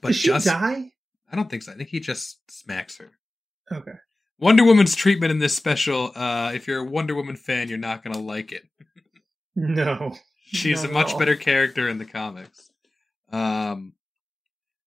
But Did she just die? I don't think so. I think he just smacks her. Okay. Wonder Woman's treatment in this special, uh, if you're a Wonder Woman fan, you're not going to like it. No. She's a much better character in the comics. Um,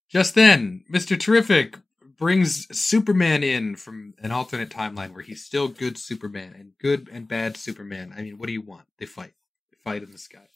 just then, Mr. Terrific brings Superman in from an alternate timeline where he's still good Superman and good and bad Superman. I mean, what do you want? They fight. They fight in the sky.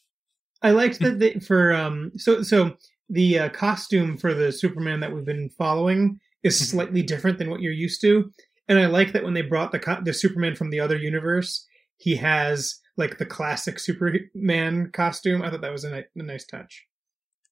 I liked that they, for um so so the uh, costume for the Superman that we've been following is Mhm. slightly different than what you're used to, and I like that when they brought the the Superman from the other universe, he has like the classic Superman costume. I thought that was a, ni- a nice touch.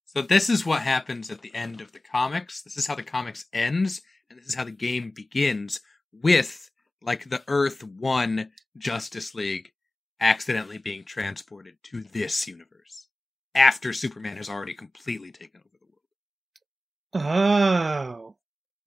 So this is what happens at the end of the comics. This is how the comics ends, and this is how the game begins with like the Earth One Justice League accidentally being transported to this universe after Superman has already completely taken over the world. Oh,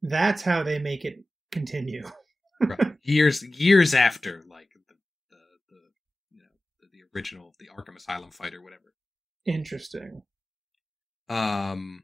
that's how they make it continue. Right. years years after like the the, the you know the, the original the Arkham Asylum fight or whatever. Interesting. um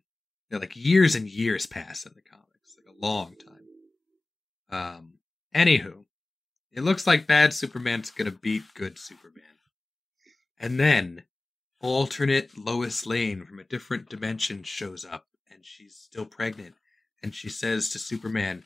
yeah, like years and years pass in the comics like a long time um anywho it looks like bad superman's gonna beat good superman and then alternate lois lane from a different dimension shows up and she's still pregnant and she says to superman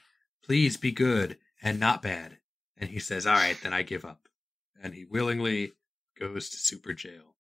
please be good and not bad and he says all right then i give up and he willingly goes to super jail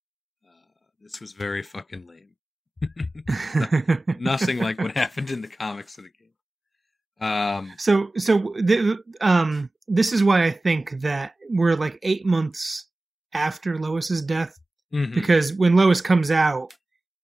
uh, this was very fucking lame nothing like what happened in the comics of the game. Um, So so the, um this is why I think that we're like eight months after Lois's death mhm. because when Lois comes out,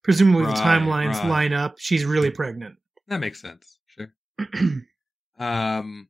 presumably the timelines right. line up. She's really pregnant. that makes sense. Sure. Um,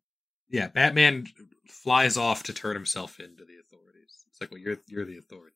yeah, Batman flies off to turn himself into the authorities. It's like, well, you're you're the authorities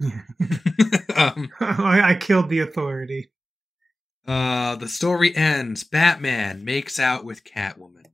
now, actually. um, I, I killed the authority. Uh, the story ends. Batman makes out with Catwoman.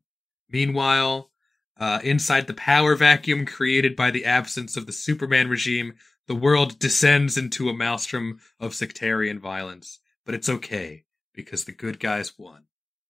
Meanwhile, uh, inside the power vacuum created by the absence of the Superman regime, the world descends into a maelstrom of sectarian violence. But it's okay because the good guys won.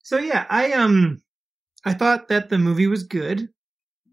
so yeah, I um I thought that the movie was good.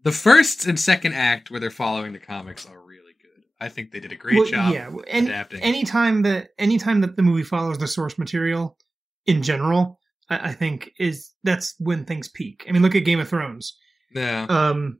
The first and second act, where they're following the comics, are really good. I think they did a great Well, job Yeah, and adapting. anytime that anytime that the movie follows the source material in general, I, I think is that's when things peak. I mean, look at Game of Thrones. yeah. Um,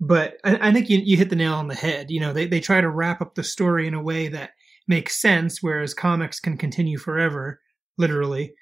but I, I think you you hit the nail on the head. You know, they they try to wrap up the story in a way that makes sense, whereas comics can continue forever, literally.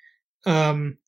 Um,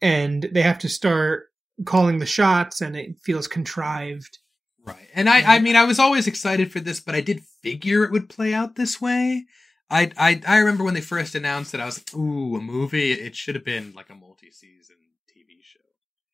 and they have to start calling the shots, and it feels contrived. Right. And I I mean I was always excited for this, but I did figure it would play out this way. I I I remember when they first announced it, I was like, ooh, a movie. It should have been like a multi-season TV show.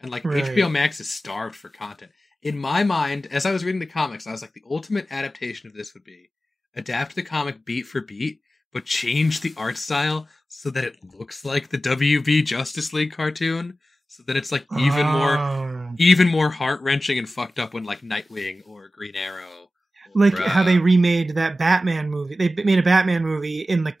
And like Right. HBO Max is starved for content. In my mind, as I was reading the comics, I was like, the ultimate adaptation of this would be adapt the comic beat for beat, but change the art style so that it looks like the WB Justice League cartoon. So that it's like even more Oh. even more heart wrenching and fucked up when like Nightwing or Green Arrow, like how they uh, remade that Batman movie. They made a Batman movie in like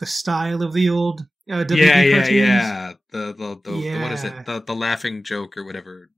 the style of the old uh, WB yeah yeah cartoons. yeah the the, the, the what is it the the laughing joke or whatever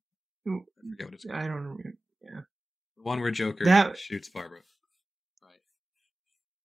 I forget what it's called I don't remember. Yeah, the one where Joker That- shoots Barbara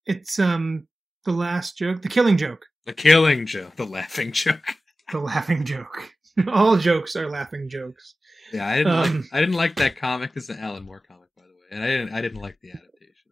It's um the last joke, the killing joke, the killing joke the laughing joke the laughing joke. All jokes are laughing jokes. yeah I didn't Um, like I didn't like that comic it's an Alan Moore comic by the way and I didn't I didn't like the adaptation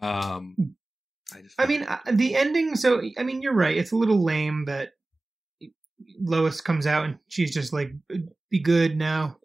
um I just I mean, uh, the ending. So I mean, you're right. It's a little lame that Lois comes out and she's just like, "Be good now."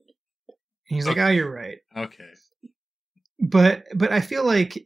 And he's like, Okay. "Oh, you're right." okay but but I feel like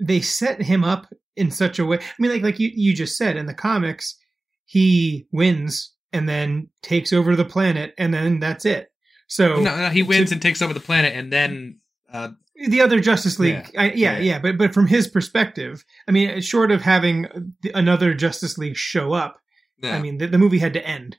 they set him up in such a way. I mean, like like you you just said in the comics, he wins and then takes over the planet, and then that's it. So no, no he wins to- and takes over the planet and then uh the other Justice League, Yeah. I, yeah, Yeah. yeah, but but from his perspective, I mean, short of having another Justice League show up, yeah. I mean, the, the movie had to end.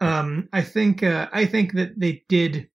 Um, I think uh, I think that they did.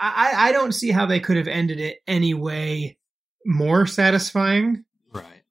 I I- I don't see how they could have ended it any way more satisfying. Right.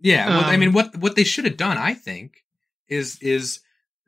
Yeah. Well, I Um, mean, what what they should have done, I think, is is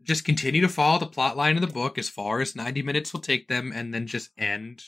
just continue to follow the plot line of the book as far as 90 minutes will take them and then just end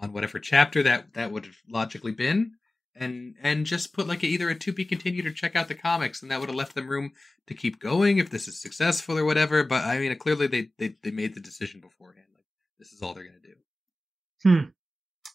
on whatever chapter that that would have logically been and and just put like a, either a to be continued or check out the comics and that would have left them room to keep going if this is successful or whatever but i mean clearly they they, they made the decision beforehand like this is all they're going to do Hmm.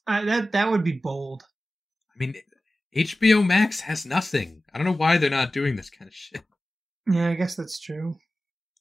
Uh, that that would be bold. i mean hbo max has nothing i don't know why they're not doing this kind of shit Yeah, I guess that's true.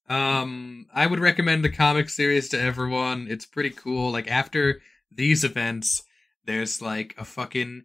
Um, I would recommend the comic series to everyone. It's pretty cool. Like after these events, there's like a fucking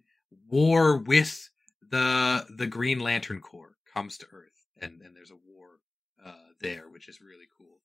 war with the the Green Lantern Corps comes to Earth, and and there's a war uh there, which is really cool.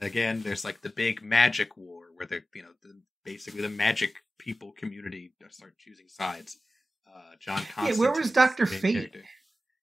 Again, there's like the big magic war where they're you know the, basically the magic people community start choosing sides. Uh, John Yeah, where was Dr. Fate? character.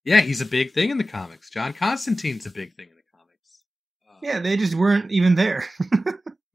Yeah, he's a big thing in the comics. John Constantine's a big thing in the comics. Uh, Yeah, they just weren't even there.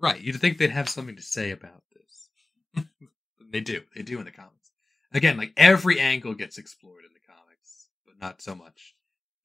Right. You'd think they'd have something to say about this. they do. They do in the comics. Again, like every angle gets explored in the comics, but not so much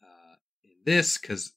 uh, in this because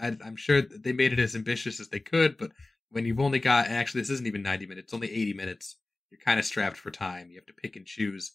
I'm sure that they made it as ambitious as they could. But when you've only got, actually, this isn't even 90 minutes, it's only 80 minutes, you're kind of strapped for time. You have to pick and choose.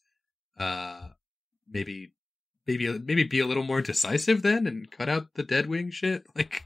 Uh, maybe, maybe, maybe be a little more decisive then and cut out the dead wing shit. Like,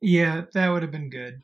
yeah, that would have been good.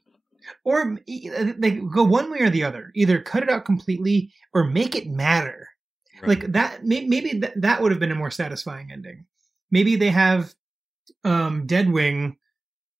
Or e- they go one way or the other. Either cut it out completely or make it matter. Like that. Maybe that that would have been a more satisfying ending. Maybe they have um Deadwing,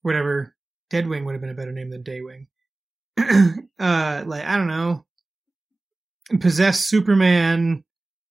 whatever. Deadwing would have been a better name than Daywing. uh, like I don't know, possess Superman,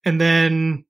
and then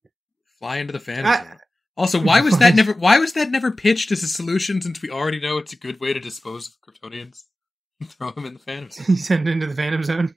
fly into the Phantom I- Zone. Also, why was that never? Why was that never pitched as a solution? Since we already know it's a good way to dispose of Kryptonians, throw them in the Phantom Zone. send into the Phantom Zone.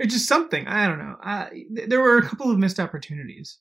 It's just something. I don't know. Uh, th- there were a couple of missed opportunities.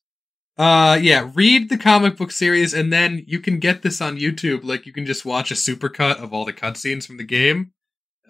Uh, yeah. Read the comic book series, and then you can get this on YouTube. Like, you can just watch a supercut of all the cutscenes from the game,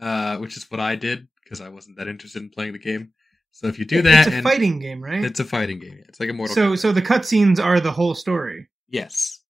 uh, which is what I did because I wasn't that interested in playing the game. So if you do that, it's a fighting game, right? it's a fighting game. It's like a Mortal. so, Kombat. so the cutscenes are the whole story. Yes.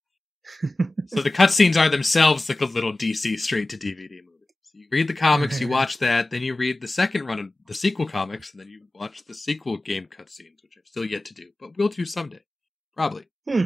so the cutscenes are themselves like a little DC straight to DVD movie. So you read the comics, you watch that, then you read the second run of the sequel comics, and then you watch the sequel game cutscenes, which I've still yet to do, but we'll do someday. Probably. Hmm.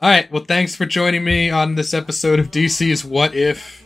All right. Well, thanks for joining me on this episode of DC's What If.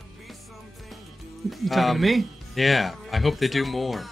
You talking Um, to me? Yeah, I hope they do more.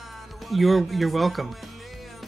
You're you're welcome,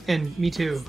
and me too.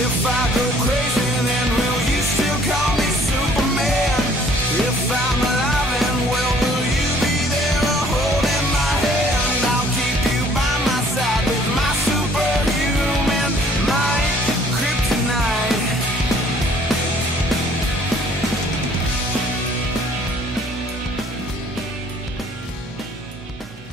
If I